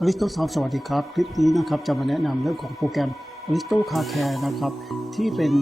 อริสโตซอฟสวัสดีครับ คลิปนี้นะครับจะมาแนะนำเรื่องของโปรแกรม a r i s t o Car Care นะครับ ที่เป็น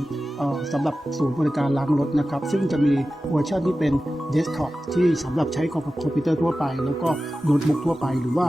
สำหรับศูนย์บริการล้างรถนะครับ ซึ่งจะมีเวอร์ชันที่เป็นเดสก์ท็อปที่สำหรับใช้กับคอมพิวเตอร์ทั่วไป แล้วก็โน้ตบุ๊กทั่วไป หรือว่า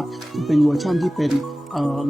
เป็นเวอร์ชันที่เป็น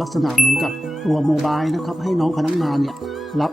ลักษณะเหมือนกับตัวโมบายนะครับให้น้องพนักงานเนี่ยรับ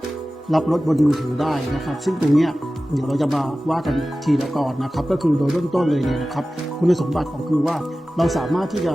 รับรถบนมือถือได้นะครับ ซึ่งตรงเนี้ยเดี๋ยวเราจะมาว่ากันทีละตอนนะครับ ก็คือโดยเริ่มต้นเลยเนี่ยนะครับ คุณสมบัติของคือว่าเราสามารถที่จะ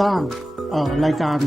สร้าง รายการ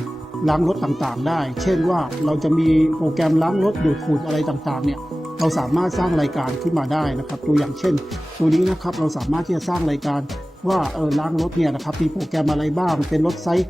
ล้างรถต่างๆ ได้ เช่นว่าเราจะมีโปรแกรมล้างรถดูดฝุ่นอะไรต่างๆเนี่ยเราสามารถสร้างรายการขึ้นมาได้นะครับ ตัวอย่างเช่น ตัวนี้นะครับเราสามารถที่จะสร้างรายการว่าเออล้างรถเนี่ยนะครับมีโปรแกรมอะไรบ้าง เป็นรถไซส์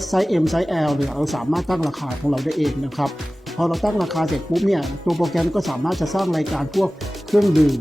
S ไซส์ M ไซส์ L เนี่ยเราสามารถตั้งราคาของเราได้เองนะครับพอเราตั้งราคาเสร็จปุ๊บเนี่ยตัวโปรแกรมก็สามารถจะสร้างรายการพวกเครื่องดื่ม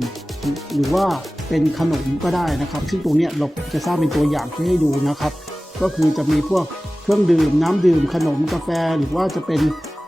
หรือว่าเป็นขนมก็ได้นะครับ ซึ่งตรงเนี้ยเราจะสร้างเป็นตัวอย่างให้ดูนะครับ ก็คือจะมีพวก เครื่องดื่มน้ำดื่มขนมกาแฟหรือว่าจะเป็น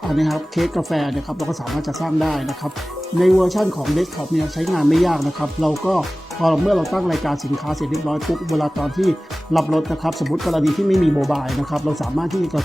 อันนะครับเค้กกาแฟนะครับเราก็สามารถจะสร้างได้นะครับ ในเวอร์ชั่นของเดสก์ท็อปเนี่ยใช้งานไม่ยากนะครับ เราก็พอเมื่อเราตั้งรายการสินค้าเสร็จเรียบร้อยปุ๊บเวลาตอนที่รับรถนะครับ สมมติกรณีที่ไม่มีโมบายนะครับ เราสามารถที่จะ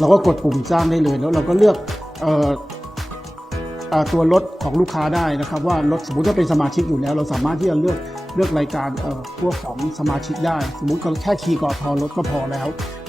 เราก็กดปุ่มสร้างได้เลย แล้วเราก็เลือกเอ่อตัวรถของลูกค้าได้นะครับ ว่ารถสมมติว่าเป็นสมาชิกอยู่แล้ว เราสามารถที่จะเลือก เลือกรายการเอ่อพวกของสมาชิกได้ สมมติก็แค่คีย์กอดทอรถก็พอแล้ว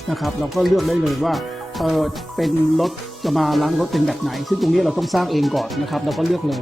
นะครับเราก็เลือกได้เลยว่าเออเป็นรถจะมาล้างรถเป็นแบบไหน ซึ่งตรงนี้เราต้องสร้างเองก่อนนะครับ เราก็เลือกเลย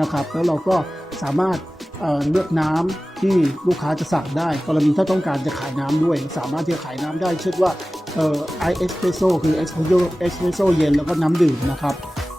นะครับ แล้วเราก็สามารถเเลือกน้ำที่ลูกค้าจะสั่งได้ กรณีถ้าต้องการจะขายน้ำด้วย สามารถที่จะขายน้ำได้ เช่นว่าเออไอเอสเปรสโซ่คือเอสเปรสโซ่เอสเปรสโซ่เย็นแล้วก็น้ำดื่มนะครับ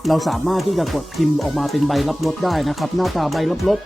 เราสามารถที่จะกดพิมพ์ออกมาเป็นใบรับรถได้นะครับ หน้าตาใบรับรถ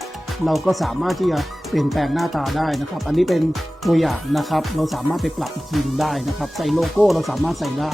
เราก็สามารถที่จะ ลี่ยนแปลงหน้าตาได้นะครับ อันนี้เป็นตัวอย่างนะครับ เราสามารถไปปรับอีกทีนึงได้นะครับ ใส่โลโก้เราสามารถใส่ได้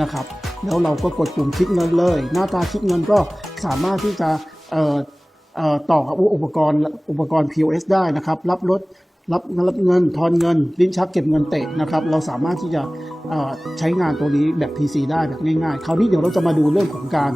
นะครับ แล้วเราก็กดปุ่มคิดเงินเลย หน้าตาคิดเงินก็สามารถที่จะเอ่อเอ่อต่อกับอุปกรณ์อุปกรณ์ POS ได้นะครับ รับรถรับรับเงินทอนเงิน ลิ้นชักเก็บเงินเตะนะครับ เราสามารถที่จะใช้งานตัวนี้แบบ PC ได้แบบง่ายๆ คราวนี้เดี๋ยวเราจะมาดูเรื่องของการ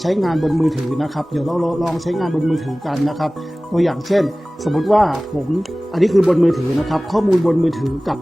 ใช้งานบนมือถือนะครับ เดี๋ยวเราลองใช้งานบนมือถือกันนะครับ ตัวอย่างเช่น สมมติว่าผมอันนี้คือบนมือถือนะครับ ข้อมูลบนมือถือกับ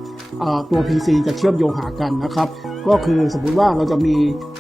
ตัว PC จะเชื่อมโยงหากันนะครับ ก็คือสมมุติว่าเราจะมี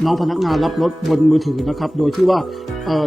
น้องพนักงานรับรถบนมือถือนะครับ โดยที่ว่า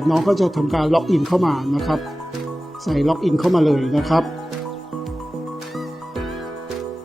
น้องก็จะทำการล็อกอินเข้ามานะครับ ใส่ล็อกอินเข้ามาเลยนะครับ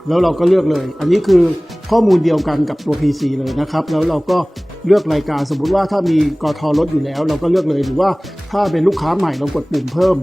แล้วเราก็เลือกเลย อันนี้คือข้อมูลเดียวกันกับตัว PC เลยนะครับ แล้วเราก็ เลือกรายการสมมุติว่าถ้ามีกทรถอยู่แล้ว เราก็เลือกเลยหรือว่าถ้าเป็นลูกค้าใหม่เรากดปุ่มเพิ่ม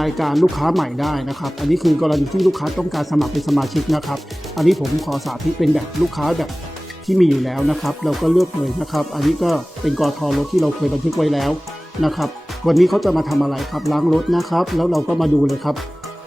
รายการลูกค้าใหม่ได้นะครับ อันนี้คือกรณีที่ลูกค้าต้องการสมัครเป็นสมาชิกนะครับ อันนี้ผมขอสาธิตเป็นแบบลูกค้าแบบที่มีอยู่แล้วนะครับ เราก็เลือกเลยนะครับ อันนี้ก็เป็นกทรถที่เราเคยบันทึกไว้แล้วนะครับ วันนี้เขาจะมาทำอะไรครับล้างรถนะครับ แล้วเราก็มาดูเลยครับ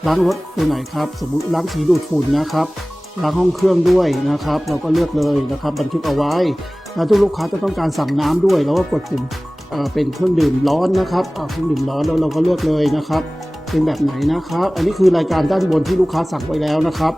ล้างรถตัวไหนครับ สมมุติล้างสีดูดฝุ่นนะครับล้างห้องเครื่องด้วยนะครับ เราก็เลือกเลยนะครับ บันทึกเอาไว้ แล้วทุกลูกค้าจะต้องการสั่งน้ำด้วยเราก็กดปุ่มเป็นเครื่องดื่มร้อนนะครับเครื่องดื่มร้อนแล้วเราก็เลือกเลยนะครับ เป็นแบบไหนนะครับ อันนี้คือรายการด้านบนที่ลูกค้าสั่งไว้แล้วนะครับ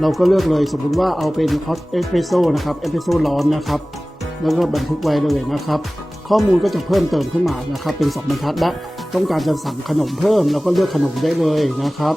เราก็เลือกเลยสมมุติว่าเอาเป็นฮอตเอสเปรสโซ่นะครับเอสเปรสโซ่ร้อนนะครับ แล้วก็บันทึกไว้เลยนะครับ ข้อมูลก็จะเพิ่มเติมขึ้นมานะครับ เป็นสองบรรทัดและต้องการจะสั่งขนมเพิ่มเราก็เลือกขนมได้เลยนะครับ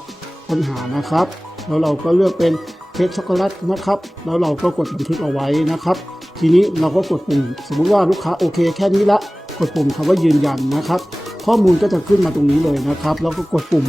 ค้นหานะครับ แล้วเราก็เลือกเป็นเค้กช็อกโกแลตนะครับ แล้วเราก็กดบันทึกเอาไว้นะครับ ทีนี้เราก็กดปุ่มสมมุติว่าลูกค้าโอเคแค่นี้ละกดปุ่มคำว่ายืนยันนะครับ ข้อมูลก็จะขึ้นมาตรงนี้เลยนะครับ แล้วก็กดปุ่ม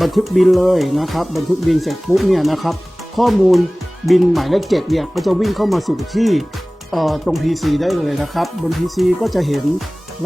บันทึกบินเลยนะครับ บันทึกบินเสร็จปุ๊บเนี่ยนะครับ ข้อมูลบินหมายเลขเจ็ดเนี่ยก็จะวิ่งเข้ามาสู่ที่ตรง PC ได้เลยนะครับ บน PC ก็จะเห็น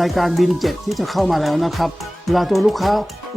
รายการบิน7ที่จะเข้ามาแล้วนะครับเวลาตัวลูกค้า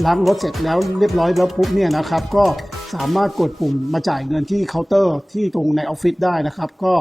ล้างรถเสร็จแล้วเรียบร้อยแล้วปุ๊บเนี่ยนะครับ ก็สามารถกดปุ่มมาจ่ายเงินที่เคาน์เตอร์ที่ตรงในออฟฟิศได้นะครับ ก็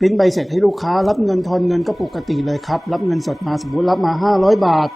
ปริ้นใบเสร็จให้ลูกค้ารับเงินทอนเงินก็ปกติเลยครับ รับเงินสดมาสมมติรับมา 500 บาท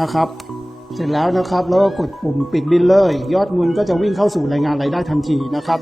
นะครับ เสร็จแล้วนะครับ แล้วก็กดปุ่มปิดบินเลย ยอดเงินก็จะวิ่งเข้าสู่รายงานรายได้ทันทีนะครับ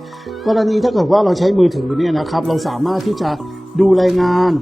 กรณีถ้าเกิดว่าเราใช้มือถือเนี่ยนะครับ เราสามารถที่จะดูรายงาน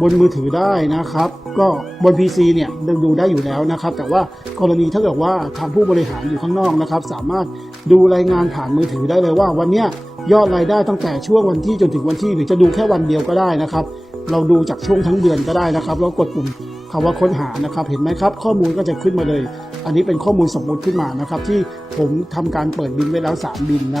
บนมือถือได้นะครับ ก็บน PC เนี่ยดูได้อยู่แล้วนะครับ แต่ว่ากรณีถ้าเกิดว่าทางผู้บริหารอยู่ข้างนอกนะครับ สามารถ ดูรายงานผ่านมือถือได้เลยว่าวันเนี้ยยอดรายได้ตั้งแต่ช่วงวันที่จนถึงวันที่หรือจะดูแค่วันเดียวก็ได้นะครับ เราดูจากช่วงทั้งเดือนก็ได้นะครับแล้วกดปุ่มคำว่าค้นหานะครับ เห็นไหมครับ ข้อมูลก็จะขึ้นมาเลย อันนี้เป็นข้อมูลสมมติขึ้นมานะครับ ที่ผมทำการเปิดบินไว้แล้ว 3 บินน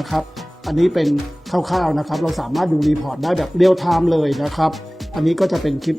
ะครับ อันนี้เป็นคร่าวๆนะครับ เราสามารถดูรีพอร์ตได้แบบเรียลไทม์เลยนะครับ อันนี้ก็จะเป็นคลิป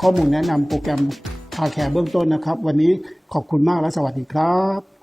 ข้อมูลแนะนำโปรแกรมคาแคร์เบื้องต้นนะครับ วันนี้ขอบคุณมากและสวัสดีครับ